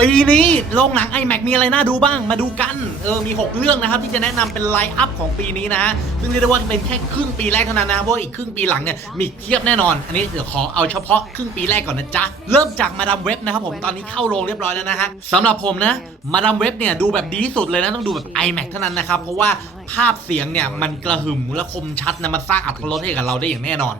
ปีนี้โรงหนัง iMac มีอะไรน่าดูบ้างมาดูกัน เออมี 6 เรื่องนะครับ ที่จะแนะนำเป็นไลน์อัพของปีนี้นะฮะซึ่งเรียกได้ว่าเป็นแค่ครึ่งปีแรกเท่านั้นนะเพราะว่าอีกครึ่งปีหลังเนี่ยมีอีกเทียบแน่นอน อันนี้เดี๋ยวขอเอาเฉพาะครึ่งปีแรกก่อนนะจ๊ะ เริ่มจากมาดามเว็บนะครับผมตอนนี้เข้าโรงเรียบร้อยแล้วนะฮะสำหรับผมนะมาดามเว็บเนี่ยดูแบบดีที่สุดเลยนะต้องดูแบบ iMac เท่านั้นนะครับเพราะว่าภาพเสียงเนี่ยมันกระหึ่มและคมชัดนะมันสร้างอัตรสให้กับเราได้อย่างแน่นอน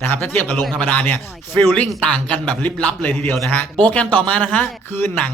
นะครับถ้าเทียบกับโรงธรรมดาเนี่ยฟีลลิ่งต่างกันแบบลิบลับเลยทีเดียวนะฮะโปรแกรมต่อมานะฮะคือหนัง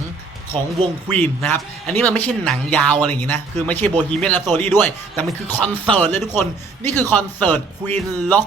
ของวงควีนนะครับ อันนี้มันไม่ใช่หนังยาวอะไรอย่างงี้นะ คือไม่ใช่โบฮีเมียนและโซลี่ด้วย แต่มันคือคอนเสิร์ตเลยทุกคน นี่คือคอนเสิร์ตควีนล็อก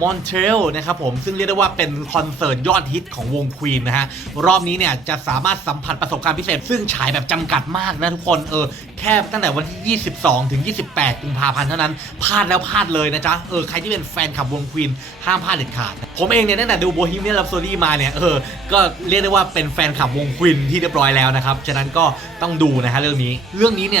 มอนเทรลนะครับผมซึ่งเรียกได้ว่าเป็นคอนเสิร์ตยอดฮิตของวงควีนนะฮะ รอบนี้เนี่ยจะสามารถสัมผัสประสบการณ์พิเศษ ซึ่งฉายแบบจำกัดมากนะทุกคนเออแค่ตั้งแต่วันที่ 22 ถึง 28 กุมภาพันธ์เท่านั้นพลาดแล้วพลาดเลยนะจ๊ะเออใครที่เป็นแฟนขับวงควีนห้ามพลาดเด็ดขาด ผมเองเนี่ยตั้งแต่ดูโบฮีเมียน r ร p โซดี้มาเนี่ยเออก็เรียกได้ว่าเป็นแฟนคลับวงควีนที่เรียบร้อยแล้วนะครับฉะนั้นก็ต้องดูนะฮะเรื่องนี้ เรื่องนี้เนี่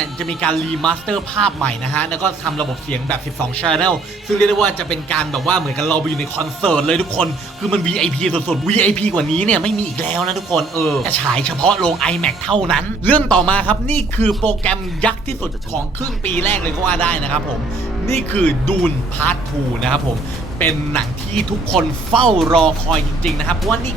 ยจะมีการรีมาสเตอร์ภาพใหม่นะฮะแล้วก็ทำระบบเสียงแบบ 12 Channel ซึ่งเรียกได้ว่าจะเป็นการแบบว่าเหมือนกันเราไปอยู่ในคอนเสิร์ตเลยทุกคนคือมัน VIP สุดๆ VIP กว่านี้เนี่ยไม่มีอีกแล้วนะทุกคนเออจะฉายเฉพาะโรง iMac เท่านั้น เรื่องต่อมาครับนี่คือโปรแกรมยักษ์ที่สุดของครึ่งปีแรกเลยก็ว่าได้นะครับผมนี่คือดูนพาร์ท2นะครับผมเป็นหนังที่ทุกคนเฝ้ารอคอยจริง ๆ นะครับ เพราะว่านี่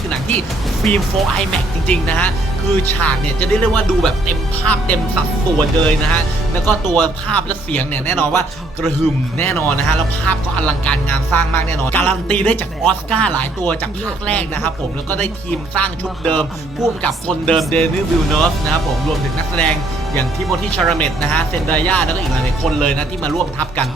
คือหนังที่ฟิล์ม 4 iMac จริง ๆ นะฮะ คือฉากเนี่ยจะได้เรียกว่าดูแบบเต็มภาพเต็มสัดส่วนเลยนะฮะ แล้วก็ตัวภาพและเสียงเนี่ยแน่นอนว่ากระหึ่มแน่นอนนะฮะ แล้วภาพก็อลังการงานสร้างมากแน่นอน การันตีได้จากออสการ์หลายตัวจากภาคแรกนะครับผม แล้วก็ได้ทีมสร้างชุดเดิมพ่วงกับคนเดิมเดนิวิลเนฟนะครับผม รวมถึงนักแสดงอย่างทิโมธีชาราเมตนะฮะ เซนเดย่าแล้วก็อีกหลายคนเลยนะที่มาร่วมทับกัน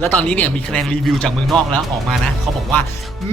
แล้วตอนนี้เนี่ยมีคะแนนรีวิวจากเมืองนอกแล้วออกมานะเขาบอกว่า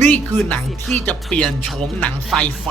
นี่คือหนังที่จะเปลี่ยนโฉมหนังไซไฟ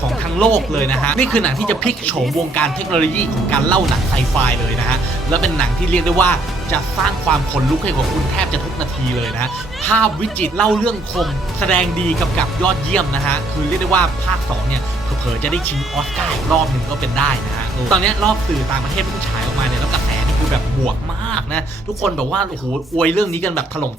ของทั้งโลกเลยนะฮะนี่คือหนังที่จะพลิกโฉมวงการเทคโนโลยีของการเล่าหนังไซไฟเลยนะฮะและเป็นหนังที่เรียกได้ว่าจะสร้างความขนลุกให้กับคุณแทบจะทุกนาทีเลยนะภาพวิจิตรเล่าเรื่องคม แสดงดีกำกับยอดเยี่ยมนะฮะคือเรียกได้ว่าภาค2เนี่ยเผลอจะได้ชิงออสการ์อีกรอบหนึ่งก็เป็นได้นะฮะเออตอนนี้รอบสื่อต่างประเทศเพิ่งฉายออกมาเนี่ยแล้วกระแส คือแบบบวกมากนะ ทุกคนแบบว่าโอ้โหอวยเรื่องนี้กันแบบถล่ม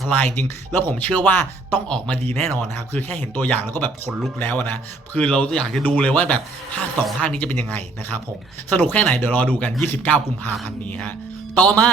ทลายจริง แล้วผมเชื่อว่าต้องออกมาดีแน่นอนนะครับ คือแค่เห็นตัวอย่างแล้วก็แบบขนลุกแล้วนะ คือเราอยากจะดูเลยว่าแบบภาคสองภาคนี้จะเป็นยังไงนะครับผม สนุกแค่ไหนเดี๋ยวรอดูกัน 29 กุมภาพันธ์นี้ฮะ ต่อมา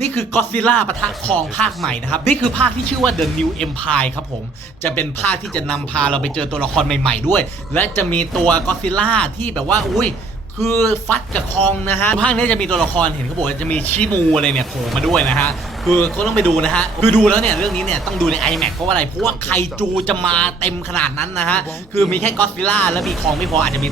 นี่คือ Godzilla ปะทะคองภาคใหม่นะครับ นี่คือภาคที่ชื่อว่า The New Empire ครับผม จะเป็นภาคที่จะนำพาเราไปเจอตัวละครใหม่ๆด้วย และจะมีตัว Godzilla ที่แบบว่า อุ้ย คือฟัดกับคองนะฮะภาคนี้จะมีตัวละครเห็นเขาบอกว่าจะมีชิมูอะไรเนี่ยโผล่มาด้วยนะฮะคือเขาต้องไปดูนะฮะคือดูแล้วเนี่ยเรื่องนี้เนี่ยต้องดูใน iMac เพราะว่าอะไรเพราะว่าไคจูจะมาเต็มขนาดนั้นนะฮะคือมีแค่ก็อดซิลล่าแล้วมีคองไม่พออาจจะมี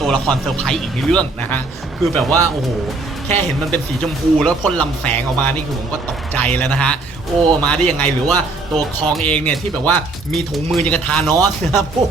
ตัวละครเซอร์ไพรส์อีกในเรื่องนะฮะคือแบบว่าโอ้โหแค่เห็นมันเป็นสีชมพูแล้วพ่นลำแสงออกมานี่คือผมก็ตกใจแล้วนะฮะโอ้มาได้ยังไงหรือว่าตัวคองเองเนี่ยที่แบบว่ามีถุงมือยังกับทานอสนะครับโอ้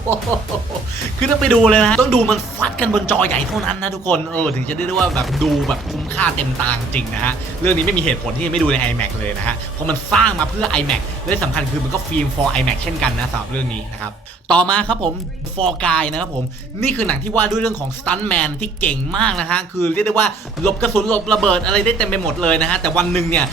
คือต้องไปดูเลยนะต้องดูมันฟัดกันบนจอใหญ่เท่านั้นนะทุกคนเออถึงจะได้ได้ว่าแบบดูแบบคุ้มค่าเต็มตาจริงนะฮะเรื่องนี้ไม่มีเหตุผลที่จะไม่ดูใน iMac เลยนะฮะเพราะมันสร้างมาเพื่อ iMac และสำคัญคือมันก็ฟิล์ม for iMac เช่นกันนะสำหรับเรื่องนี้นะครับต่อมาครับผม for guy นะครับผมนี่คือหนังที่ว่าด้วยเรื่องของ stuntman ที่เก่งมากนะฮะคือเรียกได้ว่าลบกระสุนหลบระเบิดอะไรได้เต็มไปหมดเลยนะฮะแต่วันหนึ่งเนี่ย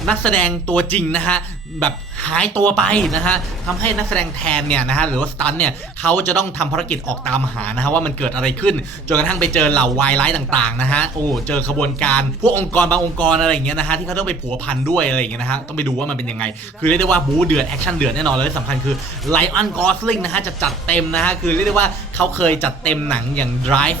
นักแสดงตัวจริงนะฮะแบบหายตัวไปนะฮะทำให้นักแสดงแทนเนี่ยนะฮะหรือว่าสตันเนี่ยเขาจะต้องทำภารกิจออกตามหานะฮะว่ามันเกิดอะไรขึ้นจนกระทั่งไปเจอเหล่าวายไลท์ต่างๆนะฮะโอ้เจอขบวนการพวกองค์กรบางองค์กรอะไรอย่างเงี้ยนะฮะที่เขาต้องไปผัวพันด้วยอะไรอย่างเงี้ยนะฮะต้องไปดูว่ามันเป็นยังไง คือเรียกได้ว่าบู๊เดือดแอคชั่นเดือดแน่นอนแล้วที่สำคัญคือไลออนกอสลิงนะฮะจะจัดเต็มนะฮะคือเรียกได้ว่าเขาเคยจัดเต็มหนังอย่าง Drive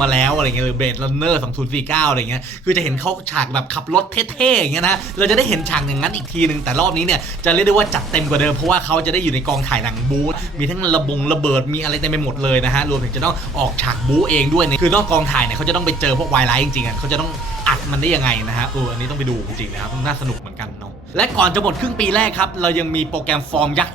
มาแล้วอะไรเงี้ยหรือ Blade Runner 2049อะไรเงี้ยคือจะเห็นเขาฉากแบบขับรถเท่ๆอย่างเงี้ยนะเราจะได้เห็นฉากอย่างนั้นอีกทีหนึ่งแต่รอบนี้เนี่ยจะเรียกได้ว่าจัดเต็มกว่าเดิมเพราะว่าเขาจะได้อยู่ในกองถ่ายหนังบูธมีทั้งระบงระเบิดมีอะไรเต็มไปหมดเลยนะฮะรวมถึงจะต้องออกฉากบู๊เองด้วยเนี่ยคือนอกกองถ่ายเนี่ยเขาจะต้องไปเจอพวกวายไลท์จริงๆอะเขาจะต้องอัดมันได้ยังไงนะฮะเอออันนี้ต้องไปดูจริงๆนะครับน่าสนุกเหมือนกันเนาะ และก่อนจะหมดครึ่งปีแรกครับ เรายังมีโปรแกรมฟอร์มยักษ์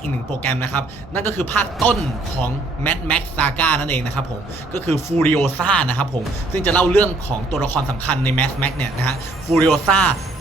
อีกหนึ่งโปรแกรมนะครับ นั่นก็คือภาคต้นของ Mad Max Saga นั่นเองนะครับผม ก็คือ Furiosa นะครับผม ซึ่งจะเล่าเรื่องของตัวละครสำคัญใน Mad Max เนี่ยนะฮะ Furiosa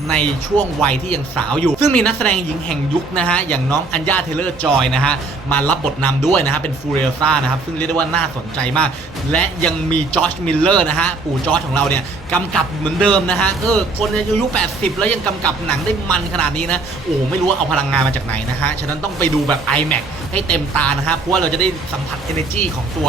ในช่วงวัยที่ยังสาวอยู่ ซึ่งมีนักแสดงหญิงแห่งยุคนะฮะ อย่างน้องอัญญาเทเลอร์จอยนะฮะ มารับบทนำด้วยนะฮะ เป็น Furiosa นะครับ ซึ่งเรียกได้ว่าน่าสนใจมาก และยังมีจอร์จมิลเลอร์นะฮะ ปู่จอร์จของเราเนี่ยกำกับเหมือนเดิมนะฮะ เออ คนอายุ 80 แล้วยังกำกับหนังได้มันขนาดนี้นะโอ้ไม่รู้ว่าเอาพลังงานมาจากไหนนะฮะฉะนั้นต้องไปดูแบบ iMac ให้เต็มตานะฮะเพราะว่าเราจะได้สัมผัส energy ของตัว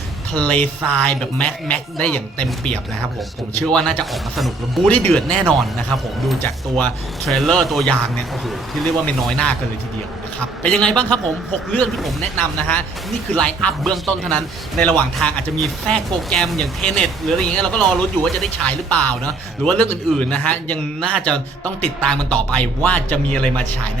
ทะเลทรายแบบแม็กแม็กได้อย่างเต็มเปี่ยมนะครับผมผมเชื่อว่าน่าจะออกมาสนุกและบู๊ได้เดือดแน่นอนนะครับผมดูจากตัวเทรลเลอร์ตัวอย่างเนี่ยโอ้โหที่เรียกว่าไม่น้อยหน้ากันเลยทีเดียวนะครับเป็นยังไงบ้างครับผม 6 เรื่องที่ผมแนะนำนะฮะนี่คือไลน์อัพเบื้องต้นเท่านั้น ในระหว่างทางอาจจะมีแทรกโปรแกรมอย่างเทเน็ตหรืออะไรอย่างเงี้ยเราก็รอรุ้นอยู่ว่าจะได้ฉายหรือเปล่าเนาะหรือว่าเรื่องอื่นๆนะฮะยังน่าจะต้องติดตามมันต่อไปว่าจะมีอะไรมาฉายใน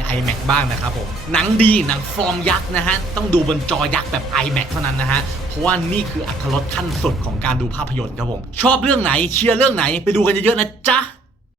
iMac บ้างนะครับผมหนังดีหนังฟอร์มยักษ์นะฮะต้องดูบนจอยักษ์แบบ iMac เท่านั้นนะฮะ ราะว่านี่คืออัตรสขั้นสุดของการดูภาพยนตร์ครับผม ชอบเรื่องไหนเชียร์เรื่องไหนไปดูกันเยอะๆนะจ๊ะ